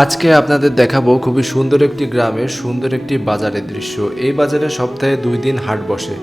আজকে আপনাদের দেখাবো খুবই সুন্দর একটি গ্রামের সুন্দর একটি বাজারের দৃশ্য। এই বাজারে সপ্তাহে দুই দিন হাট বসে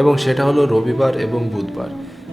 এবং সেটা হলো রবিবার এবং বুধবার।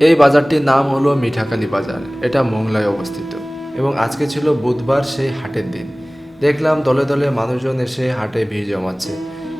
এই বাজারটির নাম হলো মিঠাকালী বাজার। এটা মোংলায় অবস্থিত এবং আজকে ছিল বুধবার সেই হাটের দিন। দেখলাম দলে দলে মানুষজন এসে হাটে ভিড় জমাচ্ছে।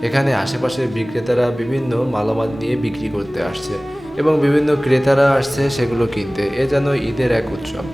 এখানে আশেপাশের বিক্রেতারা বিভিন্ন মালামাল নিয়ে বিক্রি করতে আসছে এবং বিভিন্ন ক্রেতারা আসছে সেগুলো কিনতে। এ যেন ঈদের এক উৎসব।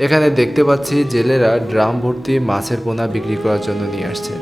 এখানে দেখতে পাচ্ছি জেলেরা ড্রাম ভর্তি মাছের পোনা বিক্রি করার জন্য নিয়ে আসছে।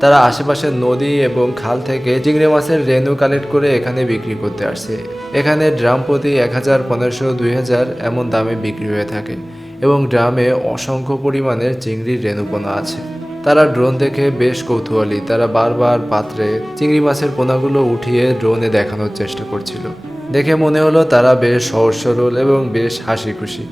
তারা আশেপাশের নদী এবং খাল থেকে চিংড়ি মাছের রেনু কালেক্ট করে এখানে বিক্রি করতে আসছে। এখানে ড্রাম প্রতি এক হাজার, পনেরোশো, দুই হাজার এমন দামে বিক্রি হয়ে থাকে এবং ড্রামে অসংখ্য পরিমাণের চিংড়ির রেণুপোনা আছে। তারা ড্রোন দেখে বেশ কৌতূহলী। তারা বারবার পাত্রে চিংড়ি মাছের পোনাগুলো উঠিয়ে ড্রোনে দেখানোর চেষ্টা করছিল। দেখে মনে হলো তারা বেশ সহজ সরল এবং বেশ হাসি খুশি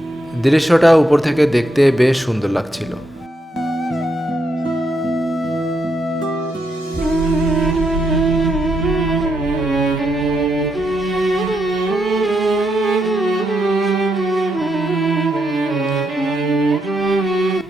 দৃশ্যটা উপর থেকে দেখতে বেশ সুন্দর লাগছিল।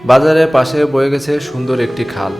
বাজারের পাশে বয়ে গেছে সুন্দর একটি খাল।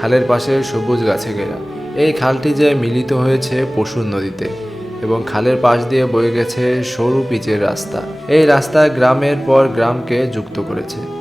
খালের পাশে সবুজ গাছে ঘেরা। এই খালটি যে মিলিত হয়েছে পশুর নদীতে। এবং খালের পাশ দিয়ে বয়ে গেছে সরু পিচের রাস্তা। এই রাস্তা গ্রামের পর গ্রামকে যুক্ত করেছে।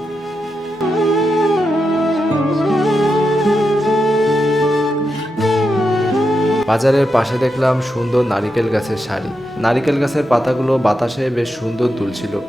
বাজারের পাশে দেখলাম সুন্দর নারিকেল গাছের শাড়ি। নারিকেল গাছের পাতাগুলো বাতাসে বেশ সুন্দর দুলছিল।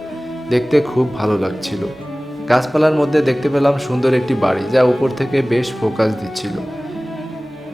দেখতে খুব ভালো লাগছিল। গাছপালার মধ্যে দেখতে পেলাম সুন্দর একটি বাড়ি, যা উপর থেকে বেশ ফোকাস দিচ্ছিল।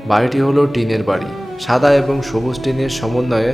বাড়িটি হলো টিনের বাড়ি। সাদা এবং সবুজ টিনের সমন্বয়ে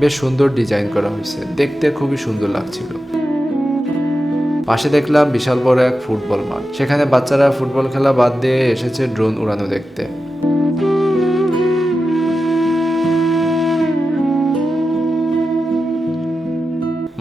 বেশ সুন্দর ডিজাইন করা হয়েছে। দেখতে খুবই সুন্দর লাগছিল। পাশে দেখলাম বিশাল বড় এক ফুটবল মাঠ। সেখানে বাচ্চারা ফুটবল খেলা বাদ দিয়ে এসেছে ড্রোন উড়ানো দেখতে।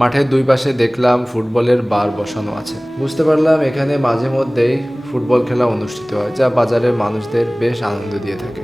মাঠের দুই পাশে দেখলাম ফুটবলের বার বসানো আছে। বুঝতে পারলাম এখানে মাঝে মধ্যেই ফুটবল খেলা অনুষ্ঠিত হয়, যা বাজারের মানুষদের বেশ আনন্দ দিয়ে থাকে।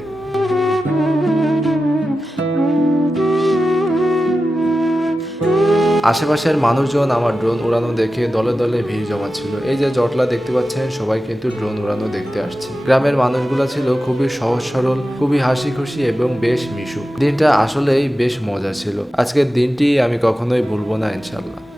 আশেপাশের মানুষজন আমার ড্রোন উড়ানো দেখে দলে দলে ভিড় জমাচ্ছিল। এই যে জটলা দেখতে পাচ্ছেন, সবাই কিন্তু ড্রোন উড়ানো দেখতে আসছে। গ্রামের মানুষগুলো ছিল খুবই সহজ সরল, খুবই হাসি খুশি এবং বেশ মিশুক। দিনটা আসলেই বেশ মজা ছিল। আজকের দিনটি আমি কখনোই ভুলবো না ইনশাল্লাহ